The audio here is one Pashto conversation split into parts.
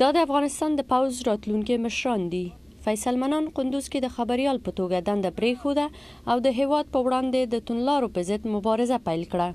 دا د افغانستان د پوځ راتلونکي مشران دي. فیصل منان قندوز کې د خبریال په توګه دنده پرېښوده او د هېواد په وړاندې د تونلارو په ضد مبارزه پیل کړه.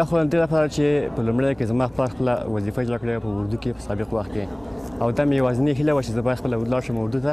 دا خو دې لپاره چې په لومړیو کې زما پلار خپله وظیفه اجرا کړې وه په اردو کې په سابق وخت کې او دا مې یوازینۍ هیله وه چې زه باید خپله ولاړ شم اردو ته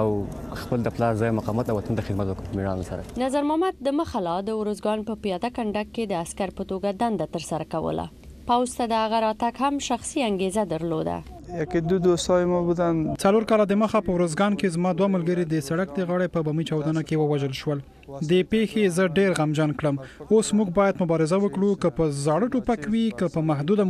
او خپل د پلار ځای مقامات او وطن ته خدمت وکړم په مېړانه سره. نظر محمد د مخه لا د ارزګان په پیاده کنډک کې د عسکر په توګه دنده ترسره کوله. پوځ ته د هغه راتګ هم شخصي انګېزه درلوده. یکی دو دوستای ما بودند. څلور کاله دمخه په ارزګان کې زما دوه ملګري د سړک د غاړې په بمي چاودنه کې ووژل شول. دې پېښې زه ډېر غمجن کړم. اوس موږ باید مبارزه وکړو، که په زاړه ټوپک وي، که په محدوده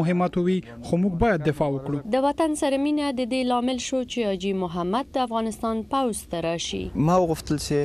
مهماتو وي، خو موږ باید دفاع وکړو. د وطن سره مینه د دې لامل شو چې حاجي محمد د افغانستان پوځ ته راشي. ما وغوښتل چې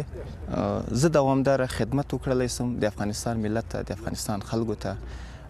زه دوامداره خدمت وکړلی شم د افغانستان ملت ته، د افغانستان خلکو ته.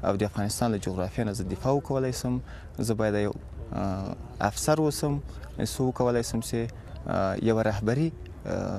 او د افغانستان له جغرافیه نه زه دفاع وکولای سم زه باید یو افسر اوسم څو وکولای سم چې یو رهبری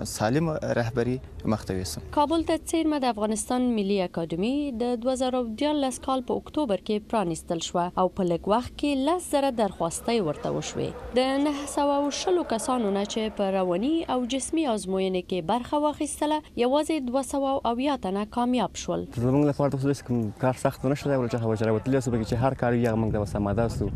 سالم رهبری مخته ویسم کابل ته څیرمه د افغانستان ملي اکاډمي د 2014 کال په اکتوبر کې پرانیستل شوه او په لږ وخت کې لس زره درخواستۍ ورته وشوې. د نهه سوه او شلو کسانو نه چې په رواني او جسمي ازموینې کې برخه واخیستله، یوازې دوه سوه او اویا تنه کامیاب شول. زموږ لپاره تر اوسه داسې کوم کار سخت ونه شو، ځکه هغه چې راوتلي یاستو پکې چې هر کار وي هغه موږ ته بس اماده یاستو،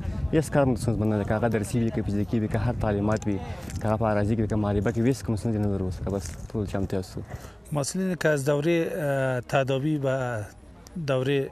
هېڅ کار موږ ته ستونزمن نه دی، که هغه درسي وي، که فزیکي وي، که هر تعلیمات وي، که هغه په عراضي کې وي، که محاربه کې وي، هېڅ کومه ستونزه نه لرو ورسره، بس ټول چمتو یاستو. محصلین که از دوره تداوی به دوره.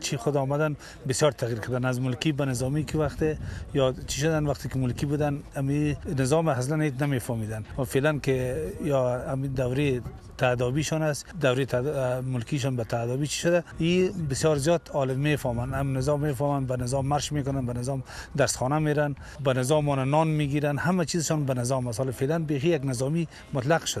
چی خود آمدن بسیار تغییر کردن از ملکی به نظامی که وقت یا چی شدن وقتی که ملکی بودن امی نظام اصلا هیچ نمیفهمیدن و فعلا که یا امی دوره تعدابیشان است دوره تد... ملکیشان به تعدابی چی شده ای بسیار زیاد عالم میفهمن ام نظام میفهمن به نظام مرش میکنن به نظام درسخانه میرن به نظام نان میگیرن همه چیزشان به نظام است فعلا بیخی یک نظامی مطلق شو.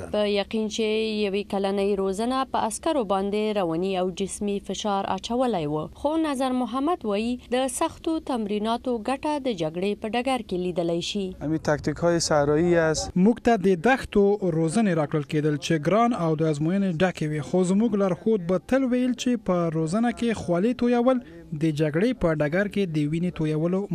په یقین چې یوې کلنۍ روزنه په عسکرو باندې رواني او جسمي فشار اچولی و، خو نظر محمد وايي، د سختو تمریناتو ګټه د جګړې په ډګر کې لیدلی شي. همین تاکتیک های صحرایی است. موږ ته د دښتو روزنې راکړل کېدل چې ګران او د ازموینې ډکې وې، خو زموږ لارښود به تل ویل چې په روزنه کې خولې تویول د جګړې په ډګر کې د وینې تویولو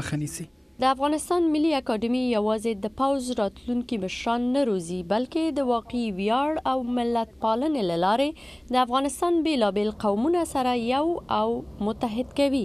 مخه نیسي. د افغانستان ملي اکاډمي یوازې د پوځ راتلونکي مشران نه روزي، بلکې د واقعي ویاړ او ملت پالنې له لارې د افغانستان بېلابېل قومونه سره یو او متحد کوي.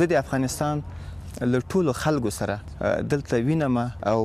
زه د افغانستان له ټولو خلکو سره دلته وینم او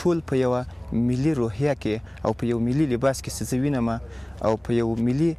ټول په یوه ملي روحیه کې او په یو ملي لباس کې چې زه وینم او په یو ملي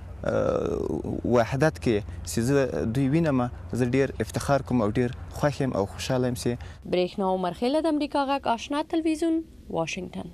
وحدت کې چې زه دوی وینم، زه ډېر افتخار کوم او ډېر خوښ یم او خوشحاله یم چې برېښنا عمر خېل دامریکا غږ آشنا تلویزیون واشنګټن.